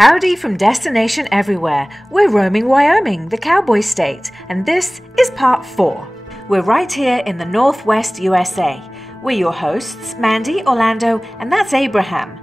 Howdy from Destination Everywhere. We're roaming Wyoming, the cowboy state, and this is part four. We're right here in the Northwest USA. We're your hosts, Mandy, Orlando, and that's Abraham.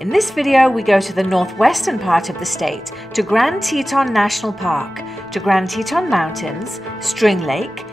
In this video, we go to the northwestern part of the state, to Grand Teton National Park, to Grand Teton Mountains, String Lake,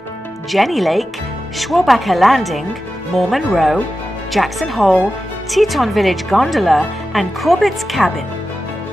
Jenny Lake, Schwabacher Landing, Mormon Row, Jackson Hole, Teton Village Gondola, and Corbet's Cabin.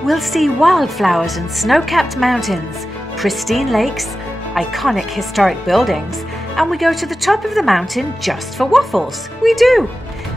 We'll see wildflowers and snow-capped mountains, pristine lakes, iconic historic buildings, and we go to the top of the mountain just for waffles. We do!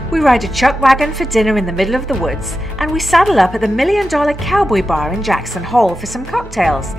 We ride a chuck wagon for dinner in the middle of the woods, and we saddle up at the Million Dollar Cowboy Bar in Jackson Hole for some cocktails.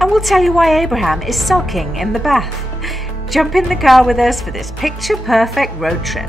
And we'll tell you why Abraham is sulking in the bath. Jump in the car with us for this picture perfect road trip.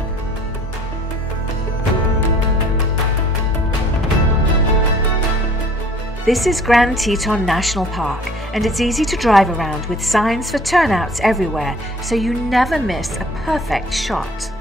This is Grand Teton National Park, and it's easy to drive around with signs for turnouts everywhere, so you never miss a perfect shot.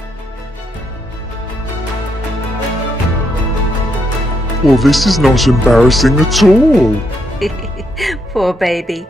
Well, this is not embarrassing at all. Poor baby.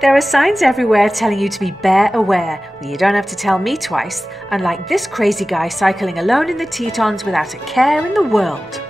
There are signs everywhere telling you to be bear aware. Well, you don't have to tell me twice, unlike this crazy guy cycling alone in the Tetons without a care in the world.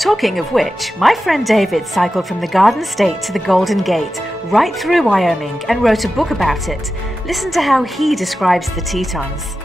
Talking of which, my friend David cycled from the Garden State to the Golden Gate, right through Wyoming, and wrote a book about it. Listen to how he describes the Tetons.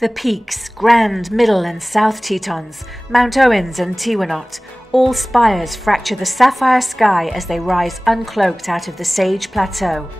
The peaks, Grand, Middle, and South Tetons, Mount Owens and Teewinot, all spires fracture the sapphire sky as they rise uncloaked out of the sage plateau.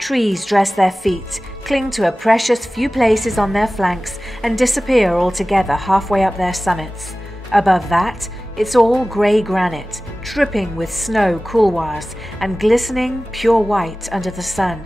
Trees dress their feet, cling to a precious few places on their flanks, and disappear altogether halfway up their summits. Above that, it's all grey granite, dripping with snow couloirs and glistening pure white under the sun.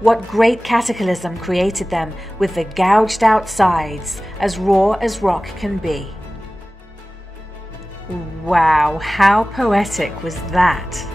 What great cataclysm created them with the gouged out sides, as raw as rock can be. Wow, how poetic was that?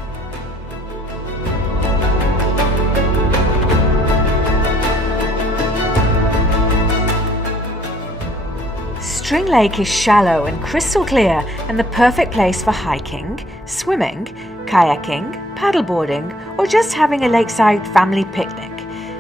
String Lake is shallow and crystal clear and the perfect place for hiking, swimming, kayaking, paddleboarding, or just having a lakeside family picnic.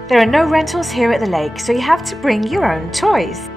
There are no rentals here at the lake, so you have to bring your own toys.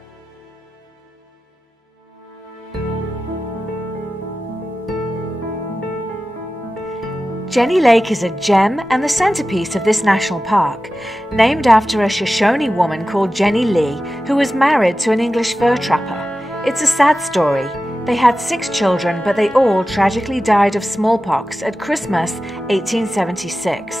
Jenny Lake is a gem and the centerpiece of this national park, named after a Shoshone woman called Jenny Leigh, who was married to an English fur trapper. It's a sad story. They had six children, but they all tragically died of smallpox at Christmas 1876.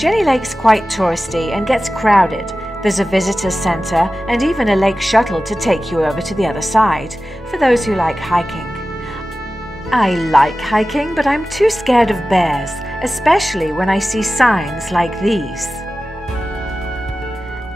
Jenny Lake's quite touristy and gets crowded, there's a visitor's centre and even a lake shuttle to take you over to the other side for those who like hiking. I like hiking, but I'm too scared of bears, especially when I see signs like these.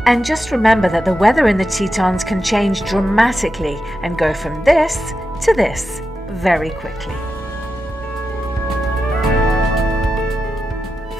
And just remember that the weather in the Tetons can change dramatically and go from this to this very quickly.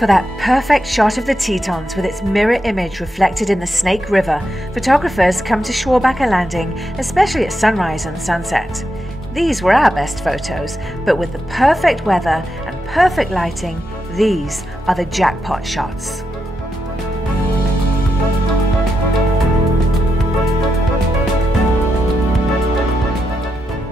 For that perfect shot of the Tetons with its mirror image reflected in the Snake River, photographers come to Schwabacher Landing, especially at sunrise and sunset. These were our best photos, but with the perfect weather and perfect lighting, these are the jackpot shots.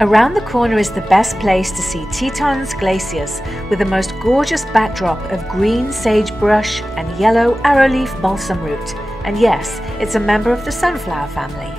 Around the corner is the best place to see Tetons glaciers with the most gorgeous backdrop of green sagebrush and yellow arrowleaf balsam root. And yes, it's a member of the sunflower family.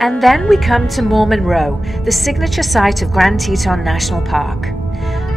And then we come to Mormon Row, the signature site of Grand Teton National Park.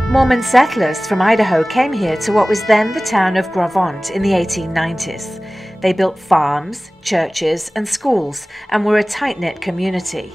Mormon settlers from Idaho came here to what was then the town of Grovont in the 1890s. They built farms, churches, and schools and were a tight knit community.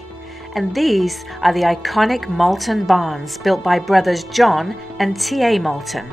And these are the iconic Moulton Barns built by brothers John and T.A. Moulton.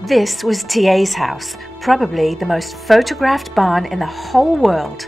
This was T.A.'s house, probably the most photographed barn in the whole world.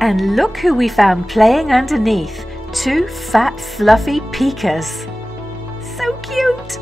And look who we found playing underneath two fat, fluffy pikas. So cute!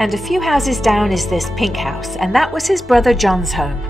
And a few houses down is this pink house, and that was his brother John's home.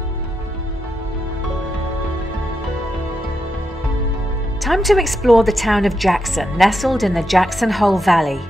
Time to explore the town of Jackson, nestled in the Jackson Hole Valley.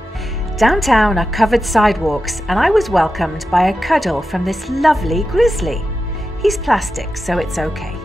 Downtown are covered sidewalks, and I was welcomed by a cuddle from this lovely grizzly. He's plastic, so it's okay.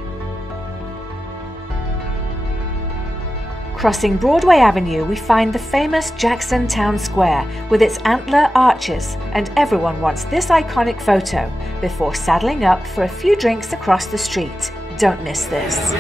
Crossing Broadway Avenue, we find the famous Jackson Town Square with its antler arches, and everyone wants this iconic photo before saddling up for a few drinks across the street. Don't miss this.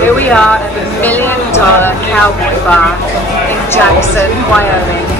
Here we are at the Million Dollar Cowboy Bar in Jackson, Wyoming.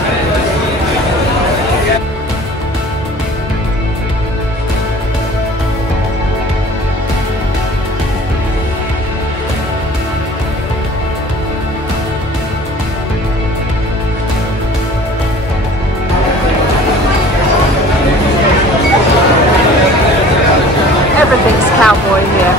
Cowboy here.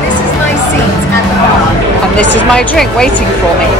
This is my seat at the bar. And this is my drink waiting for me.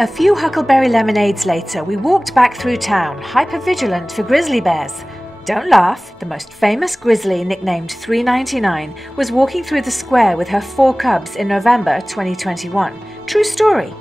A few huckleberry lemonades later, we walked back through town, hyper vigilant for grizzly bears. Don't laugh, the most famous grizzly, nicknamed 399, was walking through the square with her four cubs in November 2021. True story.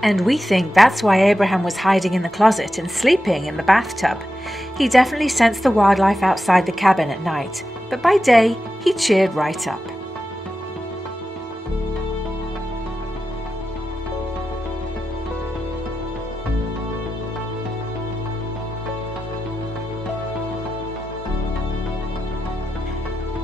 And we think that's why Abraham was hiding in the closet and sleeping in the bathtub. He definitely sensed the wildlife outside the cabin at night, but by day, he cheered right up.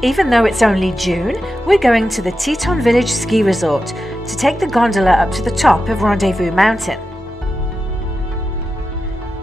Even though it's only June, we're going to the Teton Village Ski Resort to take the gondola up to the top of Rendezvous Mountain.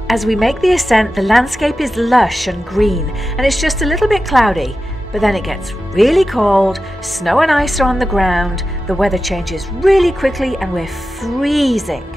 As we make the ascent, the landscape is lush and green, and it's just a little bit cloudy. But then it gets really cold, snow and ice are on the ground, the weather changes really quickly, and we're freezing.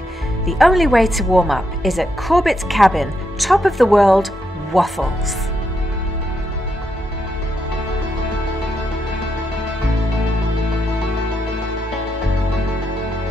The only way to warm up is at Corbet's Cabin, top of the world, waffles.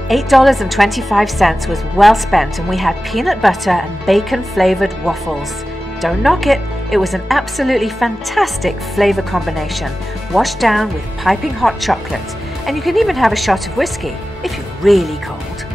$8.25 was well spent, and we had peanut butter and bacon flavored waffles. Don't knock it, it was an absolutely fantastic flavor combination, washed down with piping hot chocolate, and you can even have a shot of whiskey if you're really cold.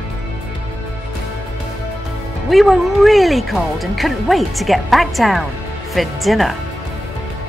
We were really cold and couldn't wait to get back down for dinner.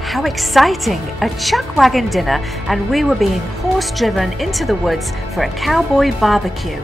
How exciting! A chuck wagon dinner, and we were being horse driven into the woods for a cowboy barbecue.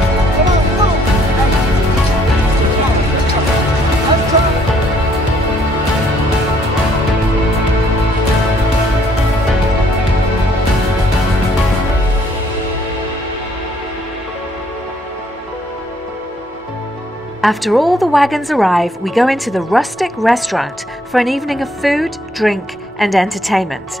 After all the wagons arrive, we go into the rustic restaurant for an evening of food, drink, and entertainment.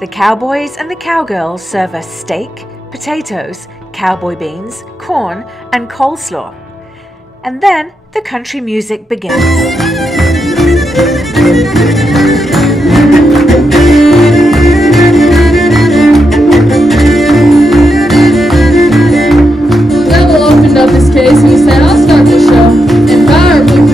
The cowboys and the cowgirls serve us steak, potatoes, cowboy beans, corn, and coleslaw. And then the country music begins.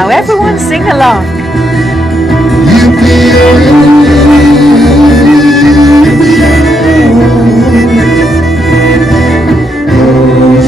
Now everyone sing along.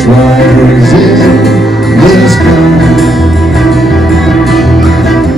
Flyers in the sky.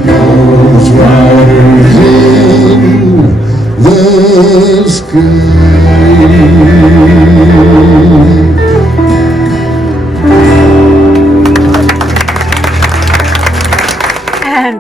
Those riders in the sky.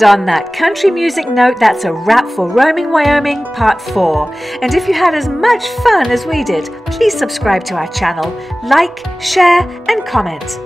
On that country music note, that's a wrap for Roaming Wyoming Part 4. And if you had as much fun as we did, please subscribe to our channel, like, share, and comment.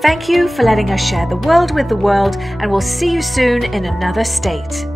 Thank you for letting us share the world with the world, and we'll see you soon in another state.